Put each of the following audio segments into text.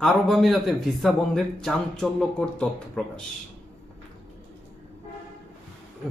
আরব আমিরাতে ভিসা বন্ধের চাঞ্চল্যকর তথ্য প্রকাশ।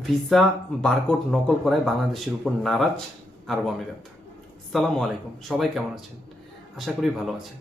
ভিসা বারকোড নকল করায় বাংলাদেশের উপর নারাজ আরব আমিরাত। সালামু আলাইকুম, সবাই কেমন আছেন? আশা করি ভালো আছেন।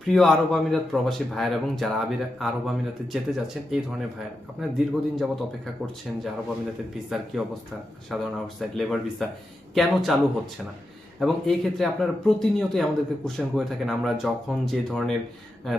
প্রিয় আরব আমিরাত প্রবাসী ভাইয়ের এবং যারা আবিরা- আরব আমিরাতে যেতে যাচ্ছেন, এই ধরনের ভাইয়ের, আপনারা দীর্ঘদিন যাবত অপেক্ষা করছেন যে আরব আমিরাতের ভিসার কি অবস্থা, সাধারণ আউটসাইড লেবার ভিসা কেন চালু হচ্ছে না? এবং এই ক্ষেত্রে আপনারা প্রতিনিয়তই আমাদেরকে কোশ্চেন করে থাকেন। আমরা যখন যে ধরনের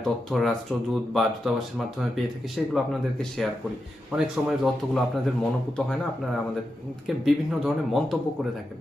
তথ্য রাষ্ট্রদূত বা দূতাবাসের মাধ্যমে পেয়ে থাকি, সেগুলো আপনাদেরকে শেয়ার করি। অনেক সময় তথ্যগুলো আপনাদের মনোভূত হয় না, আপনারা আমাদেরকে বিভিন্ন ধরনের মন্তব্য করে থাকেন।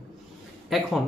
এখন,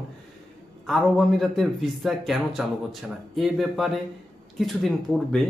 আরব আমিরাতের ভিসা কেন চালু হচ্ছে না? এ ব্যাপারে কিছুদিন পূর্বে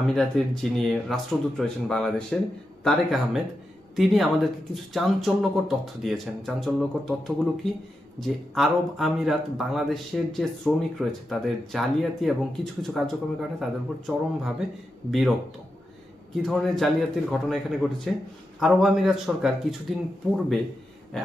আমিরাতের যিনি রাষ্ট্রদূত রয়েছেন বাংলাদেশের, তারেক আহমেদ, তিনি আমাদেরকে কিছু চাঞ্চল্যকর তথ্য দিয়েছেন। চাঞ্চল্যকর তথ্যগুলো কি? যে আরব আমিরাত বাংলাদেশের যে শ্রমিক রয়েছে, তাদের জালিয়াতি এবং কিছু কিছু কার্যক্রমের কারণে তাদের উপর চরমভাবে বিরক্ত। কি ধরনের জালিয়াতির ঘটনা এখানে ঘটেছে? আরব আমিরাত সরকার কিছুদিন পূর্বে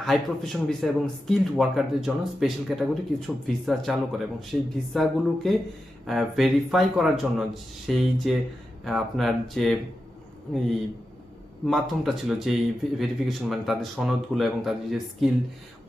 হাই প্রফেশন ভিসা এবং স্কিল্ড ওয়ার্কারদের জন্য স্পেশাল ক্যাটাগরি কিছু ভিসা চালু করে এবং সেই ভিসাগুলোকে ভেরিফাই করার জন্য সেই যে আপনার যে মাধ্যমটা ছিল, যেই ভেরিফিকেশন মানে তাদের সনদগুলো এবং তাদের যে স্কিল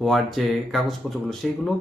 হওয়ার যে কাগজপত্রগুলো, সেইগুলো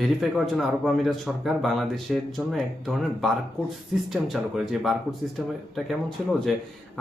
ভেরিফাই করার জন্য আরব আমিরাত সরকার বাংলাদেশের জন্য এক ধরনের বারকোড সিস্টেম চালু করে যে বারকোড সিস্টেমটা কেমন ছিল? যে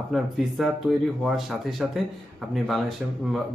আপনার ভিসা তৈরি হওয়ার সাথে সাথে আপনি বাংলাদেশে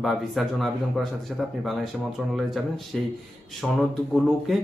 বা ভিসার জন্য আবেদন করার সাথে সাথে আপনি বাংলাদেশের মন্ত্রণালয়ে যাবেন। সেই সনদগুলোকে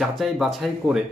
যাচাই বাছাই করে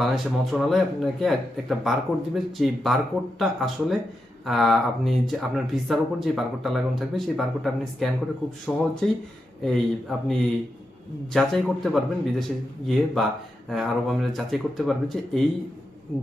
বাংলাদেশের মন্ত্রণালয় আপনাকে একটা বারকোড দিবে। যে বারকোডটা আসলে আপনি যে, আপনার ভিসার উপর যে বারকোডটা লাগানো থাকবে, সেই বারকোডটা আপনি স্ক্যান করে খুব সহজেই এই আপনি যাচাই করতে পারবেন বিদেশে গিয়ে বা আরব আমিরাত যাচাই করতে পারবেন যে এই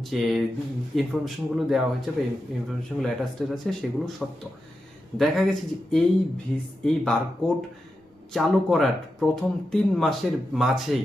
যে ইনফরমেশনগুলো দেওয়া হয়েছে বা ইনফরমেশনগুলো অ্যাটাস্টেড আছে, সেগুলো সত্য। দেখা গেছে যে এই ভিস এই বারকোড চালু করার প্রথম তিন মাসের মাঝেই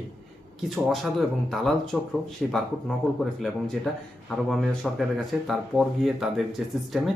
কিছু অসাধু এবং দালাল চক্র সেই বারকোড নকল করে ফেলে এবং যেটা আরব আমিরাত সরকারের কাছে তারপর গিয়ে তাদের যে সিস্টেমে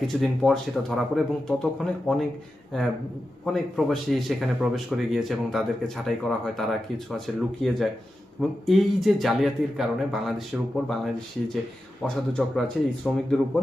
কিছুদিন পর সেটা ধরা পড়ে এবং ততক্ষণে অনেক অনেক প্রবাসী সেখানে প্রবেশ করে গিয়েছে এবং তাদেরকে ছাঁটাই করা হয়, তারা কিছু আছে লুকিয়ে যায়। এবং এই যে জালিয়াতির কারণে বাংলাদেশের উপর, বাংলাদেশি যে অসাধু চক্র আছে, এই শ্রমিকদের উপর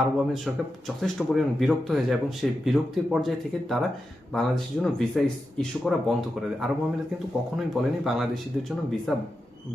আরব আমিরাত সরকার যথেষ্ট পরিমাণ বিরক্ত হয়ে যায় এবং সেই বিরক্তির পর্যায় থেকে তারা বাংলাদেশের জন্য ভিসা ইস্যু করা বন্ধ করে দেয়। আরব আমিরাত কিন্তু কখনোই বলেনি বাংলাদেশিদের জন্য ভিসা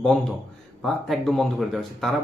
বন্ধ বা একদম বন্ধ করে দেওয়া হচ্ছে তারা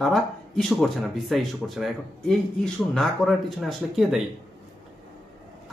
তারা ইস্যু করছে না, ভিসা ইস্যু করছে না। এখন এই ইস্যু না করার পিছনে আসলে কে দেয়?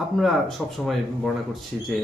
আমরা সবসময় বর্ণনা করছি যে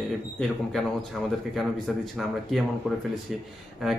এরকম কেন হচ্ছে, আমাদেরকে কেন ভিসা দিচ্ছে না, আমরা কি এমন করে ফেলেছি।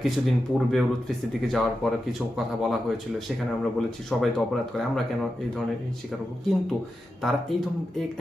কিছুদিন পূর্বে লুৎফিসির দিকে যাওয়ার পর কিছু কথা বলা হয়েছিল, সেখানে আমরা বলেছি সবাই তো অপরাধ করে, আমরা কেন এই ধরনের শিকার হব? কিন্তু তারা এই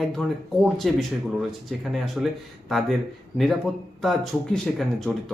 এক ধরনের কোর যে বিষয়গুলো রয়েছে, যেখানে আসলে তাদের নিরাপত্তা ঝুঁকি সেখানে জড়িত,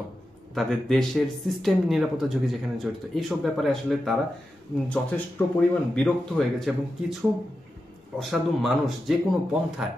তাদের দেশের সিস্টেম নিরাপত্তা ঝুঁকি যেখানে জড়িত, এইসব ব্যাপারে আসলে তারা যথেষ্ট পরিমাণ বিরক্ত হয়ে গেছে এবং কিছু অসাধু মানুষ যে কোনো পন্থায়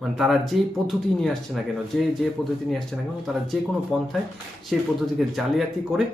মানে তারা যে পদ্ধতি নিয়ে আসছে না কেন, যে যে পদ্ধতি নিয়ে আসছে না কেন, তারা যে কোনো পন্থায় সেই পদ্ধতিকে জালিয়াতি করে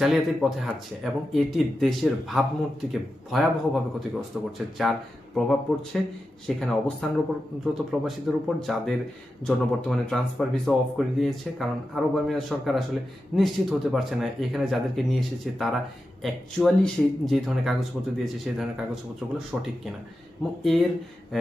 জালিয়াতির পথে হাঁটছে এবং এটি দেশের ভাবমূর্তিকে ভয়াবহভাবে ক্ষতিগ্রস্ত করছে, যার প্রভাব পড়ছে সেখানে অবস্থানরত প্রবাসীদের উপর, যাদের জন্য বর্তমানে ট্রান্সফার ভিসা অফ করে দিয়েছে, কারণ আরব আমিরাত সরকার আসলে নিশ্চিত হতে পারছে না। এখানে যাদেরকে নিয়ে এসেছে তারা অ্যাকচুয়ালি সেই, যে ধরনের কাগজপত্র দিয়েছে, সেই ধরনের কাগজপত্রগুলো সঠিক কিনা। এবং এর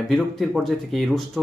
বিরক্তির পর্যায় থেকে, এই রুষ্ট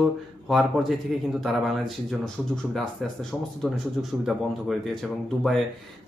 হওয়ার পর্যায় থেকে কিন্তু তারা বাংলাদেশের জন্য সুযোগ সুবিধা, আস্তে আস্তে সমস্ত ধরনের সুযোগ সুবিধা বন্ধ করে দিয়েছে এবং দুবাইয়ে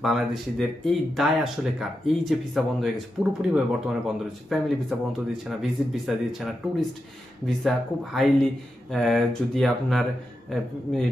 বাংলাদেশিদের এই দায় আসলে কার? এই যে ভিসা বন্ধ হয়ে গেছে, পুরোপুরিভাবে বর্তমানে বন্ধ রয়েছে। ফ্যামিলি ভিসা বন্ধ দিচ্ছে না ভিজিট ভিসা দিচ্ছে না ট্যুরিস্ট ভিসা খুব হাইলি যদি আপনার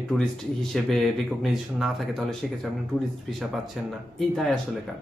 ট্যুরিস্ট হিসেবে রিকগনাইজেশন না থাকে, তাহলে সেক্ষেত্রে আপনি ট্যুরিস্ট ভিসা পাচ্ছেন না। এই দায় আসলে কার?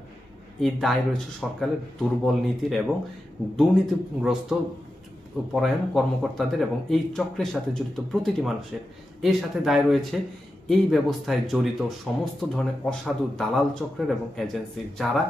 এই দায় রয়েছে সরকারের দুর্বল নীতির এবং দুর্নীতিগ্রস্ত পরায়ণ কর্মকর্তাদের এবং এই চক্রের সাথে জড়িত প্রতিটি মানুষের। এর সাথে দায় রয়েছে এই ব্যবস্থায় জড়িত সমস্ত ধরনের অসাধু দালাল চক্রের এবং এজেন্সির। যারা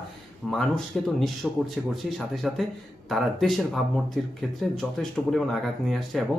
মানুষকে তো নিঃস্ব করছে করছেই, সাথে সাথে তারা দেশের ভাবমূর্তির ক্ষেত্রে যথেষ্ট পরিমাণ আঘাত নিয়ে আসছে এবং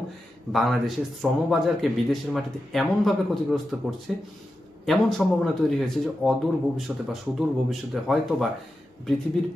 বাংলাদেশের শ্রমবাজারকে বিদেশের মাটিতে এমনভাবে ক্ষতিগ্রস্ত করছে, এমন সম্ভাবনা তৈরি হয়েছে যে অদূর ভবিষ্যতে বা সুদূর ভবিষ্যতে হয়তো বা পৃথিবীর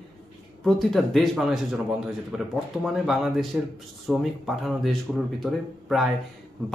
প্রতিটা দেশ বাংলাদেশের জন্য বন্ধ হয়ে যেতে পারে। বর্তমানে বাংলাদেশের শ্রমিক পাঠানো দেশগুলোর ভিতরে প্রায়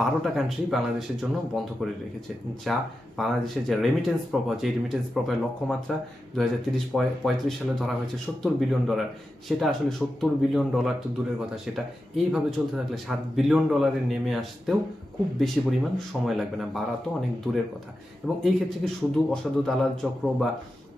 বারোটা কান্ট্রি বাংলাদেশের জন্য বন্ধ করে রেখেছে, যা বাংলাদেশের যে রেমিটেন্স প্রপার যে রেমিটেন্স প্রপার লক্ষ্যমাত্রা দু হাজার তিরিশ পঁয়ত্রিশ সালে ধরা হয়েছে সত্তর বিলিয়ন ডলার সেটা আসলে সত্তর বিলিয়ন ডলার তো দূরের কথা, সেটা এইভাবে চলতে থাকলে সাত বিলিয়ন ডলারে নেমে আসতেও খুব বেশি পরিমাণ সময় লাগবে না, বাড়া তো অনেক দূরের কথা। এবং এই ক্ষেত্রে কি শুধু অসাধু দালাল চক্র বা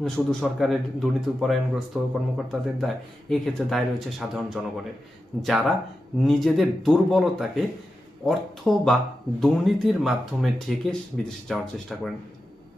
শুধু সরকারের দুর্নীতি পরায়ণগ্রস্ত কর্মকর্তাদের দায়, এই ক্ষেত্রে দায় রয়েছে সাধারণ জনগণের। যারা নিজেদের দুর্বলতাকে অর্থ বা দুর্নীতির মাধ্যমে ঢেকে বিদেশে যাওয়ার চেষ্টা করেন।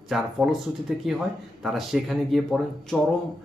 যার ফলশ্রুতিতে কি হয়? তারা সেখানে গিয়ে পড়েন চরম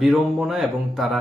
বিড়ম্বনা এবং তারা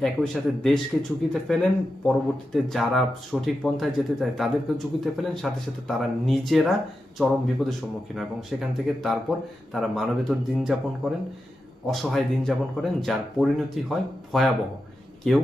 একই সাথে দেশকে ঝুঁকিতে ফেলেন, পরবর্তীতে যারা সঠিক পন্থায় যেতে চায় তাদেরকে ঝুঁকিতে ফেলেন, সাথে সাথে তারা নিজেরা চরম বিপদের সম্মুখীন হয় এবং সেখান থেকে তারপর তারা মানবেতর দিন যাপন করেন, অসহায় দিন যাপন করেন, যার পরিণতি হয় ভয়াবহ। কেউ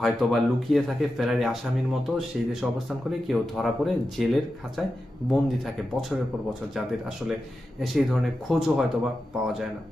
হয়তো বা লুকিয়ে থাকে ফেরারি আসামির মতো, সেই দেশে অবস্থান করে কেউ ধরা পড়ে, জেলের খাঁচায় বন্দি থাকে বছরের পর বছর, যাদের আসলে সেই ধরনের খোঁজও হয়তো বা পাওয়া যায় না।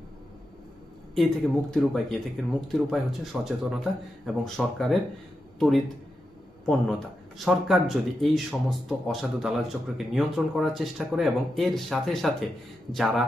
এ থেকে মুক্তির উপায় কি? এ থেকে মুক্তির উপায় হচ্ছে সচেতনতা এবং সরকারের তড়িৎ পণ্যতা। সরকার যদি এই সমস্ত অসাধু দালাল চক্রকে নিয়ন্ত্রণ করার চেষ্টা করে এবং এর সাথে সাথে যারা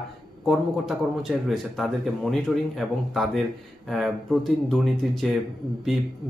কর্মকর্তা কর্মচারী রয়েছে, তাদেরকে মনিটরিং এবং তাদের প্রতি দুর্নীতির যে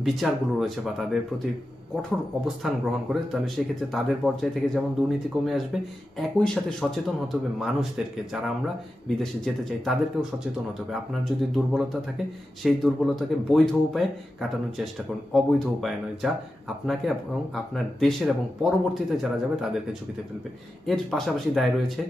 বিচারগুলো রয়েছে বা তাদের প্রতি কঠোর অবস্থান গ্রহণ করে, তাহলে সেক্ষেত্রে তাদের পর্যায় থেকে যেমন দুর্নীতি কমে আসবে, একই সাথে সচেতন হতে হবে মানুষদেরকে, যারা আমরা বিদেশে যেতে চাই, তাদেরকেও সচেতন হতে হবে। আপনার যদি দুর্বলতা থাকে, সেই দুর্বলতাকে বৈধ উপায়ে কাটানোর চেষ্টা করুন। অবৈধ উপায় নয়, যা আপনাকে এবং আপনার দেশের এবং পরবর্তীতে যারা যাবে, তাদেরকে ঝুঁকিতে ফেলবে। এর পাশাপাশি দায় রয়েছে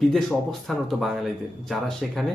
বিদেশ অবস্থানরত বাঙালিদের, যারা সেখানে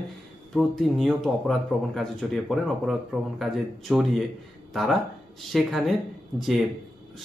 প্রতিনিয়ত অপরাধ প্রবণ কাজে জড়িয়ে পড়েন। অপরাধ প্রবণ কাজে জড়িয়ে তারা সেখানে যে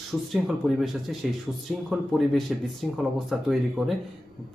সুশৃঙ্খল পরিবেশ আছে, সেই সুশৃঙ্খল পরিবেশে বিশৃঙ্খল অবস্থা তৈরি করে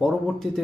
পরবর্তীতে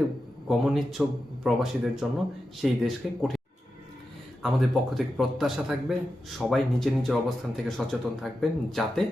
গমনিচ্ছুক প্রবাসীদের জন্য সেই দেশকে কঠিন আমাদের পক্ষ থেকে প্রত্যাশা থাকবে, সবাই নিজের নিজের অবস্থান থেকে সচেতন থাকবেন যাতে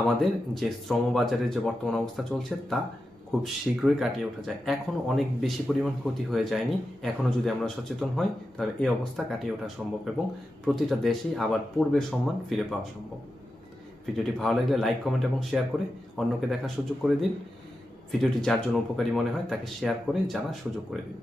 আমাদের যে শ্রমবাজারের যে বর্তমান অবস্থা চলছে তা খুব শীঘ্রই কাটিয়ে ওঠা যায়। এখনও অনেক বেশি পরিমাণ ক্ষতি হয়ে যায়নি। এখনও যদি আমরা সচেতন হই, তাহলে এই অবস্থা কাটিয়ে ওঠা সম্ভব এবং প্রতিটা দেশেই আবার পূর্বের সম্মান ফিরে পাওয়া সম্ভব। ভিডিওটি ভালো লাগলে লাইক, কমেন্ট এবং শেয়ার করে অন্যকে দেখার সুযোগ করে দিন। ভিডিওটি যার জন্য উপকারী মনে হয় তাকে শেয়ার করে জানার সুযোগ করে দিন।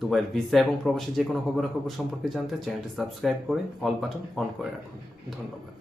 দুবাইয়ের ভিসা এবং প্রবাসী যে কোনো খবরাখবর সম্পর্কে জানতে চ্যানেলটি সাবস্ক্রাইব করে অল বাটন অন করে রাখুন। ধন্যবাদ।